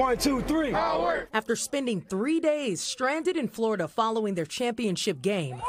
One, two, three. After spending three days stranded in Florida following their championship game,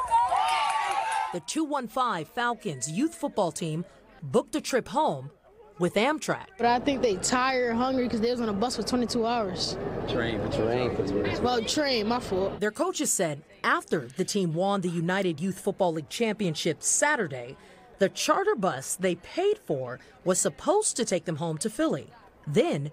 the 215 Falcons youth football team booked a trip home with Amtrak. But I think they tired, hungry because they was on a bus for 22 hours. Train, train, Well, train, my fault. Their coaches said after the team won the United Youth Football League championship Saturday, the charter bus they paid for was supposed to take them home to Philly. Then,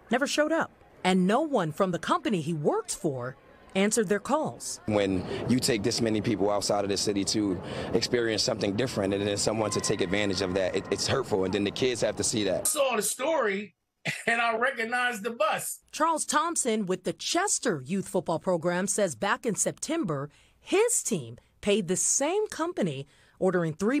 never showed up. And no one from the company he worked for answered their calls. When you take this many people outside of the city to experience something different and then someone to take advantage of that, it, it's hurtful. And then the kids have to see that. I saw the story and I recognized the bus. Charles Thompson with the Chester Youth Football Program says back in September, his team paid the same company ordering three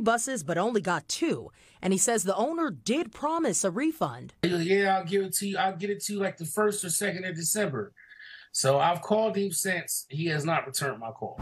buses but only got two. And he says the owner did promise a refund. Yeah, I'll give it to you. I'll get it to you like the first or second of December. So I've called him since. He has not returned my call.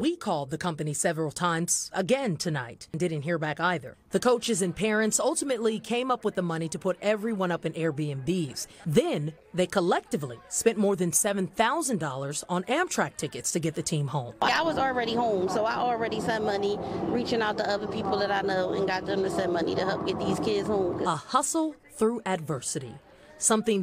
We called the company several times again tonight and didn't hear back either. The coaches and parents ultimately came up with the money to put everyone up in Airbnbs. Then they collectively spent more than $7,000 on Amtrak tickets to get the team home. I was already home, so I already sent money, reaching out to other people that I know and got them to send money to help get these kids home. A hustle through adversity. Something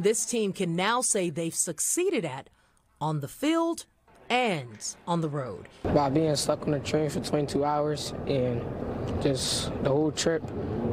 this team can now say they've succeeded at on the field and on the road. By being stuck on the train for 22 hours and just the whole trip,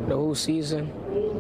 the whole season,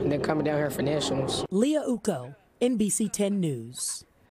and then coming down here for nationals. Leah Uko, NBC 10 News.